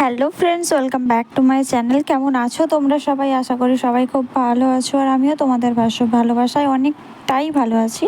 Hello friends welcome back to my channel কেমন আছো তোমরা সবাই? আশা করি সবাই খুব ভালো আছো আর আমিও তোমাদের ভাষ্য ভালোবাসায় অনেকটাই ভালো আছি।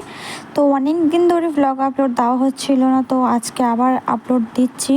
তো অনেক দিন ধরে ব্লগ আপলোড দেওয়া হচ্ছিল না, তো আজকে আবার আপলোড দিচ্ছি।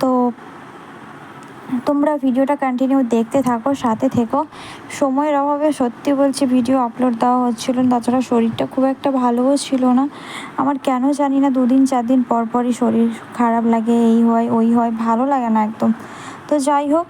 তো তোমরা ভিডিওটা কন্টিনিউ দেখতে থাকো, সাথে থেকো। সময়ের অভাবে সত্যি বলছি ভিডিও আপলোড দেওয়া হচ্ছিল তাছাড়া শরীরটা খুব একটা ভালোও ছিল না। আমার কেন জানি না, দুদিন চার দিন পর পরই শরীর খারাপ লাগে, এই হয়, ওই হয়, ভালো লাগে না একদম। তো যাই হোক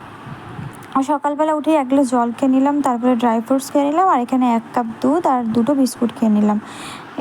সকালবেলা উঠে এক গ্লাস জল খেয়ে নিলাম, তারপরে ড্রাই ফ্রুটস খেয়ে নিলাম, আর এখানে এক কাপ দুধ আর দুটো বিস্কুট খেয়ে নিলাম।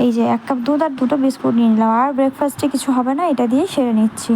এই যে এক কাপ দুধ আর দুটো বিস্কুট নিয়ে নিলাম, আর ব্রেকফাস্টে কিছু হবে না, এটা দিয়েই সেরে নিচ্ছি।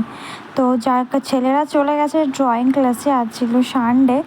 তো যার ছেলেরা চলে গেছে ড্রয়িং ক্লাসে আজ ছিল সানডে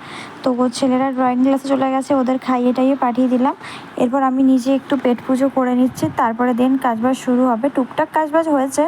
তো ছেলেরা ড্রয়িং ক্লাসে চলে গেছে, ওদের খাইয়ে টাইয়ে পাঠিয়ে দিলাম। এরপর আমি নিজে একটু পেট পুজো করে নিচ্ছি, তারপরে দেন কাজবাজ শুরু হবে। টুকটাক কাজবাজ হয়েছে,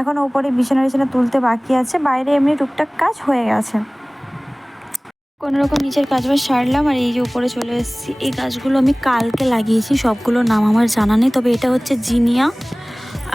এখন ওপরে বিছানা বিছানা তুলতে বাকি আছে, বাইরে এমনি টুকটাক কাজ হয়ে গেছে। রকম নিচের কাজ বাজ সারলাম আর এই যে উপরে চলে এসেছি। এই গাছগুলো আমি কালকে লাগিয়েছি সবগুলো নাম আমার জানা নেই, তবে এটা হচ্ছে জিনিয়া।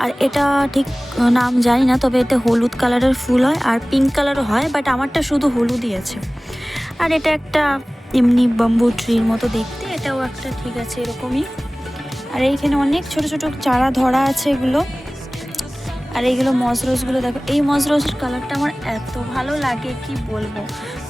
আর এটা ঠিক নাম জানি না, তবে এতে হলুদ কালারের ফুল হয় আর পিঙ্ক কালারও হয়, বাট আমারটা শুধু হলুদই আছে। আর এটা একটা এমনি বাম্বু ট্রির মতো দেখতে, এটাও একটা ঠিক আছে এরকমই। আর এইখানে অনেক ছোট ছোট চারা ধরা আছে এগুলো। আর এইগুলো মজরোজগুলো দেখো, এই মজরোজের কালারটা আমার এত ভালো লাগে, কি বলব?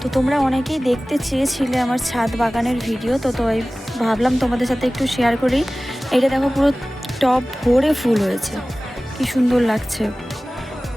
তো তোমরা অনেকেই দেখতে চেয়েছিলে আমার ছাদ বাগানের ভিডিও তো তো ভাবলাম তোমাদের সাথে একটু শেয়ার করি। এটা দেখো পুরো টপ ভরে ফুল হয়েছে, কি সুন্দর লাগছে।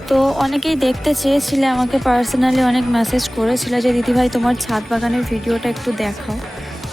তো অনেকেই দেখতে চেয়েছিলে, আমাকে পার্সোনালি অনেক মেসেজ করেছিল যে, দিদিভাই, তোমার ছাদ বাগানের ভিডিওটা একটু দেখাও।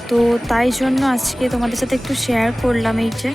তো তাই জন্য আজকে তোমাদের সাথে একটু শেয়ার করলাম এই যে,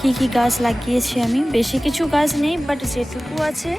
কী কী গাছ লাগিয়েছি আমি। বেশি কিছু গাছ নেই বাট যেটুকু আছে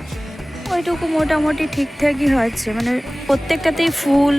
ওইটুকু মোটামুটি ঠিকঠাকই হয়েছে। মানে প্রত্যেকটাতেই ফুল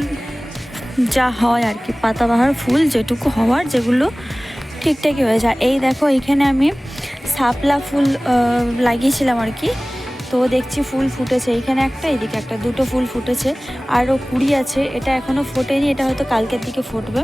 যা হয় আর কি পাতাবাহার ফুল যেটুকু হওয়ার যেগুলো ঠিকঠাকই হয়েছে। আর এই দেখো, এখানে আমি শাপলা ফুল লাগিয়েছিলাম আর কি। তো দেখছি ফুল ফুটেছে। এইখানে একটা, এদিকে একটা, দুটো ফুল ফুটেছে। আরও কুড়ি আছে। এটা এখনও ফোটেনি, এটা হয়তো কালকের দিকে ফুটবে।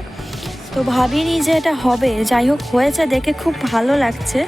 তো ভাবিনি যে এটা হবে। যাই হোক, হয়েছে দেখে খুব ভালো লাগছে।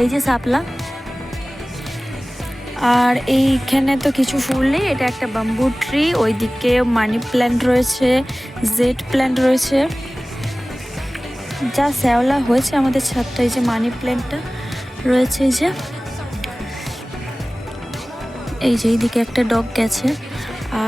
এই যে শাপলা। আর এইখানে তো কিছু ফুল নেই, এটা একটা বাম্বু ট্রি ওইদিকে মানি প্ল্যান্ট রয়েছে জেড প্ল্যান্ট রয়েছে। যা শ্যাওলা হয়েছে আমাদের ছাদটা, এই যে মানি প্ল্যান্টটা রয়েছে, এই যে। এই যে এইদিকে একটা ডগ গেছে,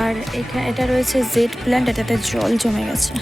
আর এখানে এটা রয়েছে জেড প্ল্যান্ট এটাতে জল জমে গেছে।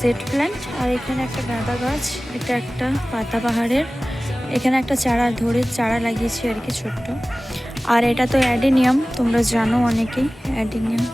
জেড প্ল্যান্ট আর এখানে একটা গাঁদা গাছ, এটা একটা পাতা পাহাড়ের। এখানে একটা চারা ধরে চারা লাগিয়েছি আর কি ছোট্ট। আর এটা তো অ্যাডিনিয়াম, তোমরা জানো অনেকেই অ্যাডিনিয়াম।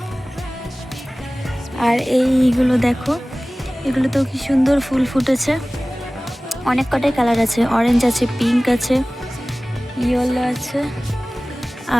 আর এইগুলো দেখো, এগুলো তো কি সুন্দর ফুল ফুটেছে। অনেক কটাই কালার আছে, অরেঞ্জ আছে, পিঙ্ক আছে, ইয়েলো আছে।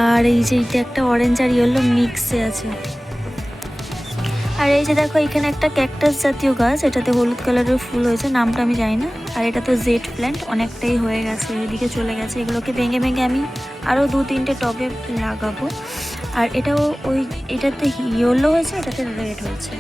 আর এই যে এইটা একটা অরেঞ্জ আর ইয়েলো মিক্সে আছে। আর এই যে দেখো, এখানে একটা ক্যাকটাস জাতীয় গাছ, এটাতে হলুদ কালারের ফুল হয়েছে, নামটা আমি জানি না। আর এটা তো জেড প্ল্যান্ট অনেকটাই হয়ে গেছে, এদিকে চলে গেছে। এগুলোকে ভেঙে ভেঙে আমি আরও দু তিনটে টবে লাগাবো। আর এটাও ওই, এটাতে ইয়েলো হয়েছে, এটাতে রেড হয়েছে।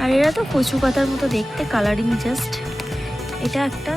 আর এরা তো কচু পাতার মতো দেখতে কালারিং জাস্ট এটা একটা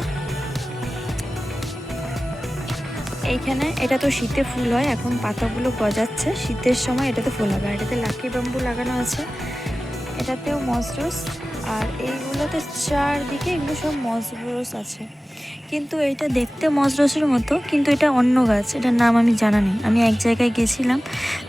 এইখানে এটা তো শীতে ফুল হয়, এখন পাতাগুলো গজাচ্ছে। শীতের সময় এটাতে ফুল হবে, আর এটাতে লাকি ব্যাম্বু লাগানো আছে। এটাতেও মজরস আর এইগুলোতে চারদিকে এগুলো সব মজরস আছে। কিন্তু এটা দেখতে মজরসের মতো, কিন্তু এটা অন্য গাছ, এটার নাম আমি জানা নেই। আমি এক জায়গায় গেছিলাম,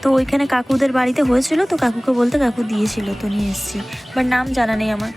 তো ওইখানে কাকুদের বাড়িতে হয়েছিল, তো কাকুকে বলতে কাকু দিয়েছিল, তো নিয়ে এসেছি। বাট নাম জানা নেই আমার।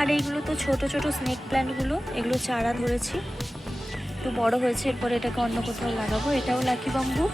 আর এইগুলো তো ছোট ছোট স্নেক প্ল্যান্টগুলো এগুলো চারা ধরেছি। একটু বড় হয়েছে, এরপর এটাকে অন্য কোথাও লাগাবো, এটাও লাকি বাম্বু।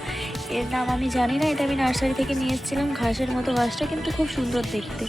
এর নাম আমি জানি না, এটা আমি নার্সারি থেকে নিয়ে এসেছিলাম, ঘাসের মতো গাছটা কিন্তু খুব সুন্দর দেখতে।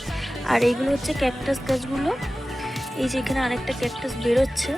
আর এইগুলো হচ্ছে ক্যাকটাস গাছগুলো। এই যে এখানে আরেকটা ক্যাকটাস বেরোচ্ছে,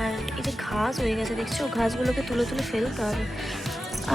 আর এই যে ঘাস হয়ে গেছে, দেখছ? ঘাসগুলোকে তুলে তুলে ফেলতে হবে।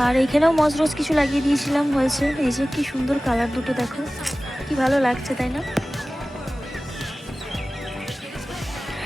আর এইখানেও মজরস কিছু লাগিয়ে দিয়েছিলাম, হয়েছে। এই যে কি সুন্দর কালার দুটো, দেখো। কি ভালো লাগছে, তাই না?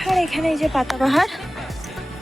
আর এখানে এই যে পাতাবাহার।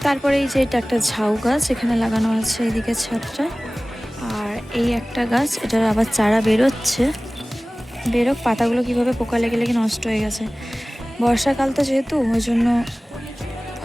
তারপরে এই যে এটা একটা ঝাউ গাছ, এখানে লাগানো আছে এইদিকে ছাদটা। আর এই একটা গাছ এটার আবার চারা বেরোচ্ছে। বেরোক, পাতাগুলো কীভাবে পোকা লেগে লেগে নষ্ট হয়ে গেছে। বর্ষাকাল তো যেহেতু, ওই জন্য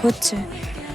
হচ্ছে।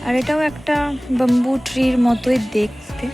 আর এটাও একটা বাম্বু ট্রির মতোই দেখতে।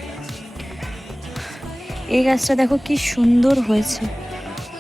এই গাছটা দেখো কি সুন্দর হয়েছে।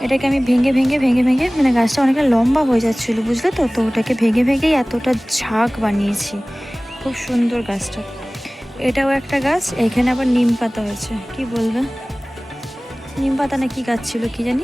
এটাকে আমি ভেঙে ভেঙে ভেঙে ভেঙে মানে গাছটা অনেকটা লম্বা হয়ে যাচ্ছিল, বুঝলে তো? তো ওটাকে ভেঙে, ভেঙেই এতটা ঝাঁক বানিয়েছি। খুব সুন্দর গাছটা। এটাও একটা গাছ, এখানে আবার নিম পাতা হয়েছে। কি বলবে নিম পাতা না কি গাছ ছিল কি জানি?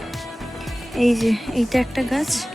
এই যে, এইটা একটা গাছ।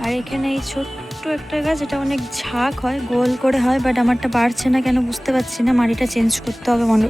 আর এখানে এই ছোট্ট একটা গাছ, এটা অনেক ঝাঁক হয়, গোল করে হয় বাট আমারটা বাড়ছে না কেন বুঝতে পারছি না। মাটিটা চেঞ্জ করতে হবে মনে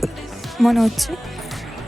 মনে হচ্ছে।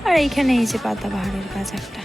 আর এইখানে এই যে পাতাবাহারের গাছ একটা।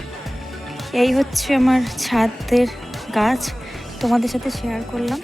এই হচ্ছে আমার ছাদের গাছ। তোমাদের সাথে শেয়ার করলাম।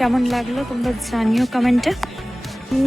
কেমন লাগল তোমরা জানিও কমেন্টে?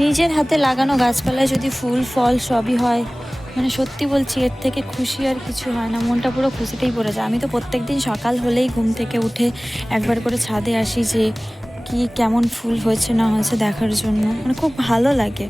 নিজের হাতে লাগানো গাছপালায় যদি ফুল, ফল সবই হয় মানে সত্যি বলছি এর থেকে খুশি আর কিছু হয় না। মনটা পুরো খুশিতেই পড়ে যায়। আমি তো প্রত্যেক দিন সকাল হলেই ঘুম থেকে উঠে একবার করে ছাদে আসি যে কি কেমন ফুল হয়েছে, না হয়েছে দেখার জন্য। মানে খুব ভালো লাগে।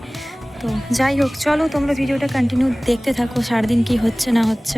তো যাই হোক, চলো তোমরা ভিডিওটা কন্টিনিউ দেখতে থাকো, সারাদিন কি হচ্ছে, না হচ্ছে।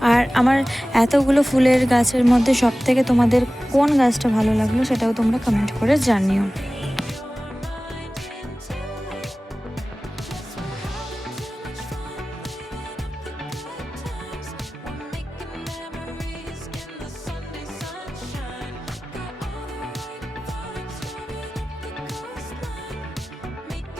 আর আমার এতগুলো ফুলের গাছের মধ্যে সব থেকে তোমাদের কোন গাছটা ভালো লাগল সেটাও তোমরা কমেন্ট করে জানিও।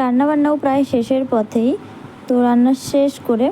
রান্নাবান্নাও প্রায় শেষের পথেই। তো রান্না শেষ করে,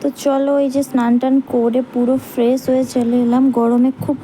তো চলো ওই যে স্নান টান করে পুরো ফ্রেশ হয়ে চলে এলাম। গরমে খুব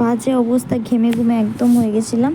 বাজে অবস্থা, ঘেমে ঘুমে একদম হয়ে গেছিলাম।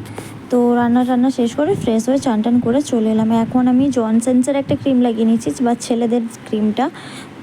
তো রান্না টান্না শেষ করে ফ্রেশ হয়ে চান টান করে চলে এলাম। এখন আমি জনসেন্সের একটা ক্রিম লাগিয়ে নিয়েছি, বা ছেলেদের ক্রিমটা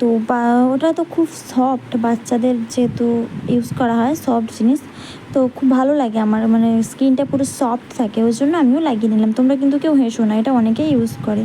তো বা, ওটা তো খুব সফট বাচ্চাদের যেহেতু ইউজ করা হয় সফট জিনিস, তো খুব ভালো লাগে আমার মানে স্কিনটা পুরো সফট থাকে, ওই জন্য আমিও লাগিয়ে নিলাম। তোমরা কিন্তু কেউ হেসো না, এটা অনেকেই ইউজ করে।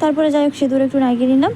তারপরে যাই হোক, সিঁদুর একটু লাগিয়ে নিলাম।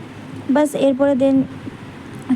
বাস, এরপরে দেন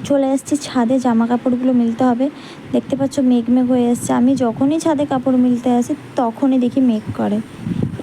চলে এসেছি ছাদে জামা কাপড়গুলো মিলতে হবে। দেখতে পাচ্ছ মেঘ মেঘ হয়ে এসছে। আমি যখনই ছাদে কাপড় মিলতে আসি, তখনই দেখি মেঘ করে।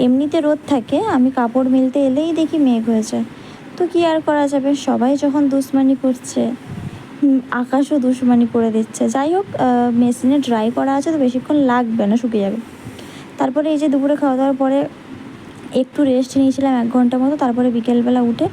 এমনিতে রোদ থাকে, আমি কাপড় মিলতে এলেই দেখি মেঘ হয়ে যায়। তো কী আর করা যাবে? সবাই যখন দুশ্মনি করছে আকাশও দুশ্মনি করে দিচ্ছে। যাই হোক মেশিনে ড্রাই করা আছে তো বেশিক্ষণ লাগবে না, শুকিয়ে যাবে। তারপরে এই যে দুপুরে খাওয়া দাওয়ার পরে একটু রেস্ট নিয়েছিলাম এক ঘণ্টা মতো। তারপরে বিকেলবেলা উঠে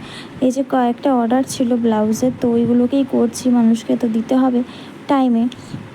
এই যে কয়েকটা অর্ডার ছিল ব্লাউজের তো ওইগুলোকেই করছি। মানুষকে তো দিতে হবে টাইমে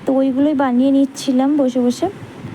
তো ওইগুলোই বানিয়ে নিচ্ছিলাম বসে বসে।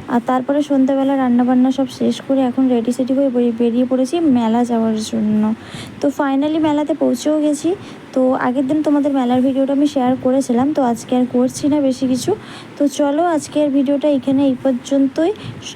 আর তারপরে সন্ধ্যাবেলা রান্নাবান্না সব শেষ করে এখন রেডি সেডি হয়ে বেরিয়ে- পড়েছি মেলা যাওয়ার জন্য। তো ফাইনালি মেলাতে পৌঁছেও গেছি। তো আগের দিন তোমাদের মেলার ভিডিওটা আমি শেয়ার করেছিলাম, তো আজকে আর করছি না বেশি কিছু। তো চলো আজকের ভিডিওটা এখানে এই পর্যন্তই।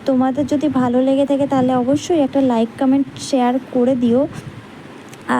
তোমাদের যদি ভালো লেগে থাকে তাহলে অবশ্যই একটা লাইক কমেন্ট শেয়ার করে দিও।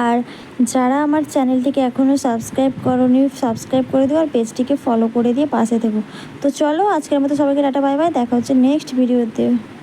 আর যারা আমার চ্যানেলটিকে এখনও সাবস্ক্রাইব করনি, সাবস্ক্রাইব করে দিও আর পেজটিকে ফলো করে দিয়ে পাশে দেবো তো চলো আজকের মতো সবাইকে ডাটা বাই বাই দেখা হচ্ছে নেক্সট ভিডিওতে